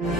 Hello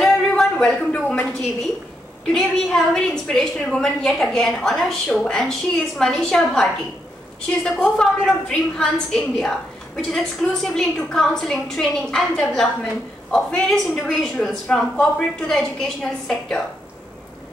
everyone, welcome to Woman TV. Today we have a very inspirational woman yet again on our show and she is Manisha Bhati. She is the co-founder of Dream Hunts India, which is exclusively into counseling, training and development of various individuals from corporate to the educational sector.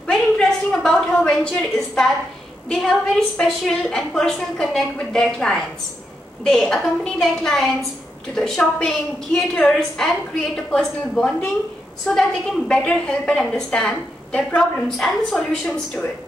Very interesting about her venture is that they have a very special and personal connect with their clients. They accompany their clients to the shopping, theaters and create a personal bonding so that they can better help and understand their problems and the solutions to it.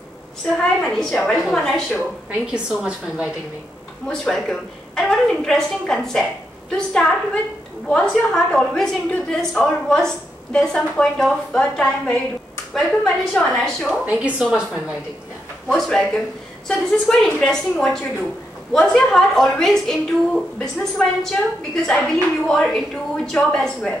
So hi Manisha, welcome on our show. Thank you so much for inviting me. Most welcome. And what an interesting concept. To start with, was your heart always into this or was there some point of uh, time where you... Welcome Manisha on our show. Thank you so much for inviting. Yeah, most welcome. So this is quite interesting what you do. Was your heart always into business venture? Because I believe you are into job as well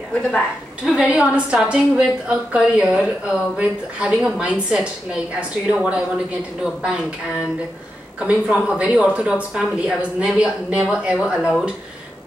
Yeah. with the bank. To be very honest, starting with a career uh, with having a mindset like as to you know what I want to get into a bank and coming from a very orthodox family, I was never never ever allowed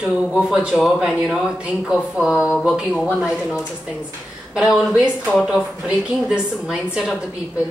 to go for a job and you know think of uh, working overnight and all those things. But I always thought of breaking this mindset of the people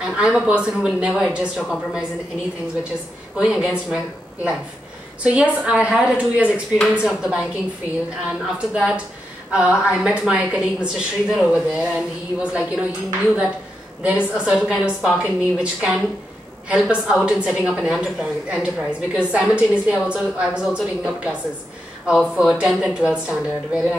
and I'm a person who will never adjust or compromise in anything which is going against my life. So yes, I had a two years experience of the banking field and after that uh, I met my colleague Mr. Sridhar over there and he was like, you know, he knew that there is a certain kind of spark in me which can help us out in setting up an enterprise, enterprise because simultaneously I also I was also taking up classes of uh, 10th and 12th standard wherein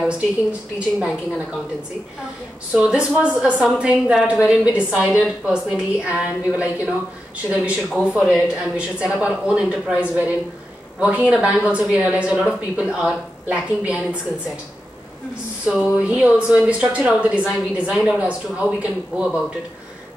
I was taking teaching banking and accountancy. Okay. So this was uh, something that wherein we decided personally and we were like, you know, Sridhar, we should go for it and we should set up our own enterprise wherein working in a bank also we realized a lot of people are lacking behind in skill set. So he also, and we structured out the design, we designed out as to how we can go about it.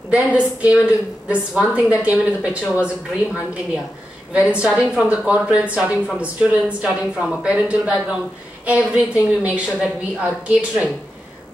Then this came into, this one thing that came into the picture was a Dream Hunt India, wherein starting from the corporate, starting from the students, starting from a parental background, everything we make sure that we are catering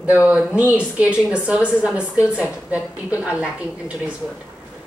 the needs, catering the services and the skill set that people are lacking in today's world.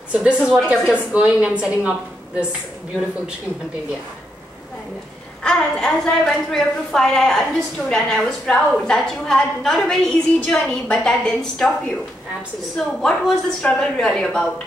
So this is what kept us going and setting up this beautiful Dream Hunt India. And as I went through your profile, I understood and I was proud that you had not a very easy journey, but that didn't stop you. Absolutely. So, what was the struggle really about?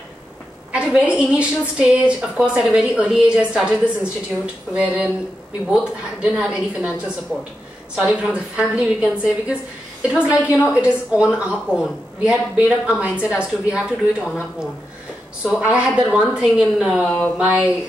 At a very initial stage, of course, at a very early age, I started this institute wherein we both didn't have any financial support. Starting from the family, we can say, because it was like, you know, it is on our own. We had made up our mindset as to we have to do it on our own. So I had that one thing in uh, my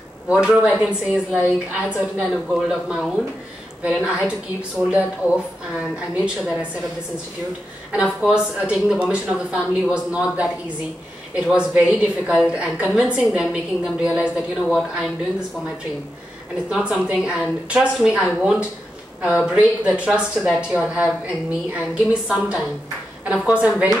wardrobe, I can say, is like I had certain kind of gold of my own wherein I had to keep sold that off and I made sure that I set up this institute. And of course, uh, taking the permission of the family was not that easy. It was very difficult and convincing them, making them realize that, you know what, I am doing this for my dream. And it's not something, and trust me, I won't uh, break the trust that you all have in me and give me some time. And of course, I'm very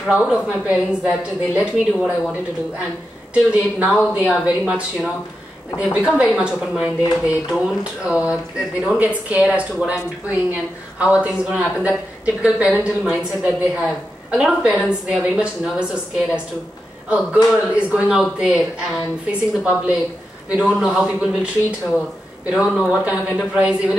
proud of my parents that they let me do what I wanted to do. And till date, now they are very much, you know, they've become very much open-minded. They don't, uh, they don't get scared as to what I'm doing and how are things going to happen. That typical parental mindset that they have. A lot of parents, they are very much nervous or scared as to a girl is going out there and facing the public. We don't know how people will treat her. We don't know what kind of enterprise, even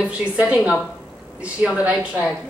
if she's setting up, is she on the right track?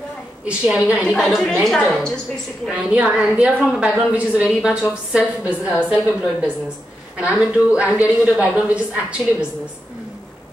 Is she having any the kind of mentor? challenges, basically. And yeah, and they are from a background which is very much of self business, uh, self-employed business, and I'm into I'm getting into a background which is actually business.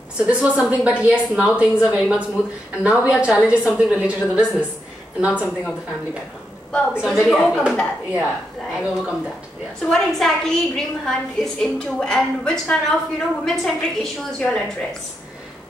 So this was something, but yes, now things are very much smooth, and now we are challenging something related to the business and not something of the family background. Wow, So I'm because very you happy. overcome that. Yeah, Right. I've overcome that. Yeah. So, what exactly Dream Hunt is into, and which kind of you know women-centric issues you'll address?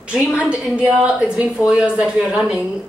Dream Hunt India, it's been four years that we are running.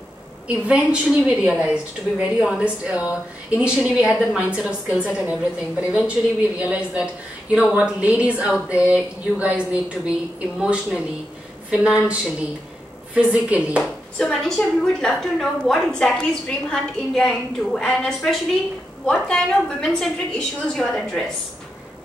Eventually, we realized, to be very honest, uh, initially we had that mindset of skill set and everything, but eventually we realized that, you know what, ladies out there, you guys need to be emotionally, financially, physically. So, Manisha, we would love to know what exactly is Dream Hunt India into, and especially what kind of women-centric issues you'll address.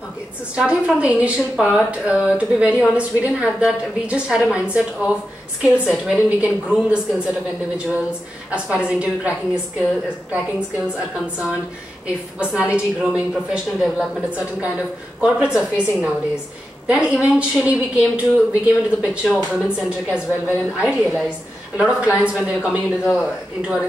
Okay, so starting from the initial part, uh, to be very honest, we didn't have that. We just had a mindset of skill set, wherein we can groom the skill set of individuals as far as interview cracking skill, uh, cracking skills are concerned. if personality grooming, professional development, a certain kind of corporates are facing nowadays. Then eventually we came to we came into the picture of women centric as well, wherein I realized a lot of clients when they were coming into the into our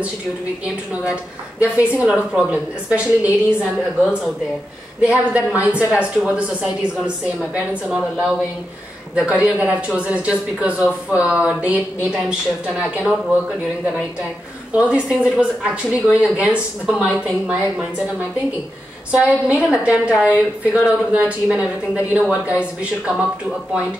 institute, we came to know that they are facing a lot of problems, especially ladies and uh, girls out there. They have that mindset as to what the society is going to say. My parents are not allowing. The career that I've chosen is just because of uh, day daytime shift, and I cannot work during the night time. All these things, it was actually going against my thing, my mindset and my thinking. So I made an attempt. I figured out with my team and everything that you know what, guys, we should come up to a point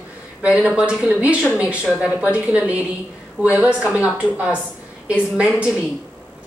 where in a particular we should make sure that a particular lady whoever is coming up to us is mentally,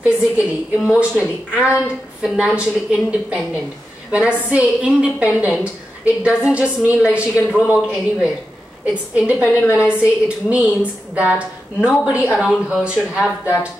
physically, emotionally, and financially independent. When I say independent, it doesn't just mean like she can roam out anywhere. It's independent when I say it means that nobody around her should have that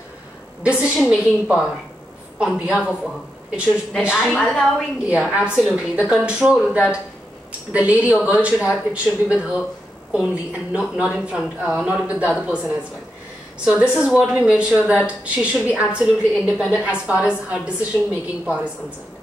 decision making power on behalf of her. It should that she, I'm allowing you. Yeah, absolutely. The control that the lady or girl should have, it should be with her only and not, not in front, uh, not with the other person as well. So this is what we made sure that she should be absolutely independent as far as her decision making power is concerned.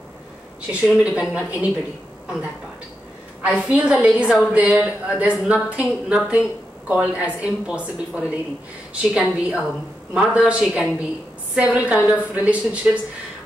She shouldn't be dependent on anybody on that part. I feel the ladies out there, uh, there's nothing, nothing called as impossible for a lady. She can be a mother, she can be several kind of relationships,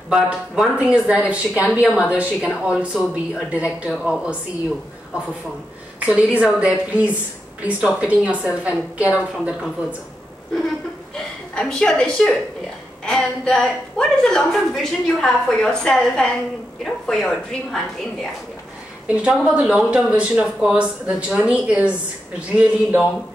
but one thing is that if she can be a mother, she can also be a director or a CEO of a firm. So ladies out there, please, please stop pitting yourself and get out from that comfort zone. I'm sure they should. Yeah. And uh, what is the long-term vision you have for yourself and you know for your dream hunt India? Yeah. When you talk about the long-term vision, of course, the journey is really long.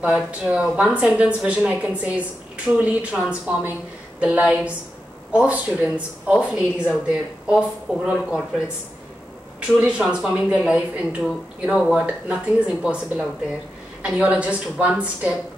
But uh, one sentence vision I can say is truly transforming the lives of students, of ladies out there, of overall corporates, truly transforming their life into, you know what, nothing is impossible out there. And you all are just one step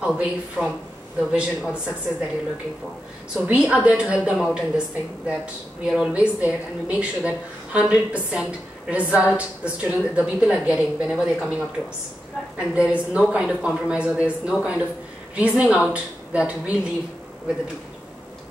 away from the vision or the success that you're looking for. So we are there to help them out in this thing, that we are always there and we make sure that 100% result the student, the people are getting whenever they're coming up to us. And there is no kind of compromise or there's no kind of reasoning out that we leave with the people.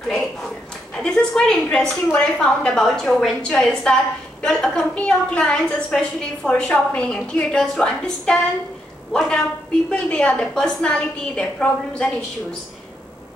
Great. Uh, this is quite interesting. What I found about your venture is that you'll accompany your clients, especially for shopping and theaters, to understand what are people they are, their personality, their problems and issues.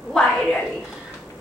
Why really?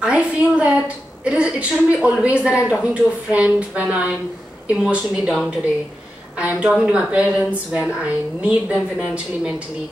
I feel that it is. It shouldn't be always that I'm talking to a friend when I'm emotionally down today. I am talking to my parents when I need them financially, mentally.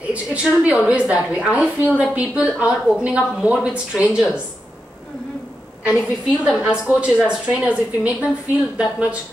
It, it shouldn't be always that way. I feel that people are opening up more with strangers. Mm-hmm. And if we feel them as coaches, as trainers, if we make them feel that much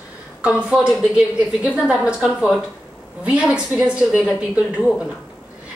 comfort, if they give, if we give them that much comfort, we have experienced till there that people do open up.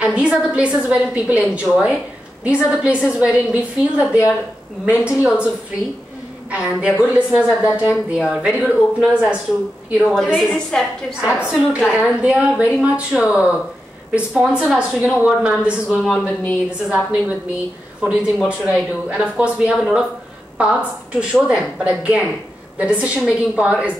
And these are the places wherein people enjoy. These are the places wherein we feel that they are mentally also free. Mm-hmm. And they are good listeners at that time. They are very good openers as to you know what They're this very is. receptive. Absolutely, and they are very much uh, responsive as to you know what, ma'am, this is going on with me. This is happening with me. What do you think? What should I do? And of course, we have a lot of paths to show them. But again, the decision-making power is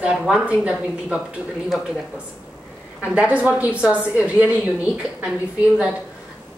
that one thing that we leave up to leave up to that person. And that is what keeps us really unique. And we feel that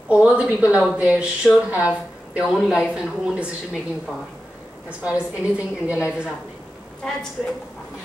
all the people out there should have their own life and own decision making power as far as anything in their life is happening. That's great.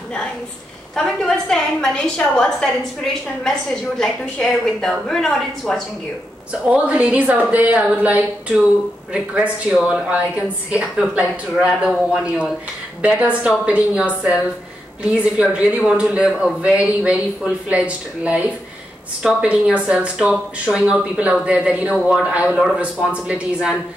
Nice. Coming towards the end, Manisha, what's that inspirational message you would like to share with the women audience watching you? So all the ladies out there, I would like to request you all, I can say I would like to rather warn you all, better stop pitting yourself please if you really want to live a very very full-fledged life stop pitting yourself stop showing out people out there that you know what i have a lot of responsibilities and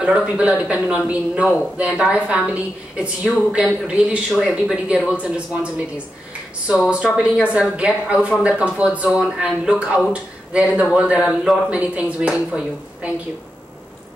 a lot of people are dependent on me. No the entire family it's you who can really show everybody their roles and responsibilities. So stop pitting yourself get out from that comfort zone and look out there in the world. There are a lot many things waiting for you. Thank you.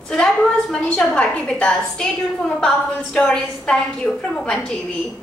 So that was manisha bhati with stay tuned for more powerful stories. Thank you from woman tv